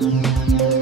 Bye.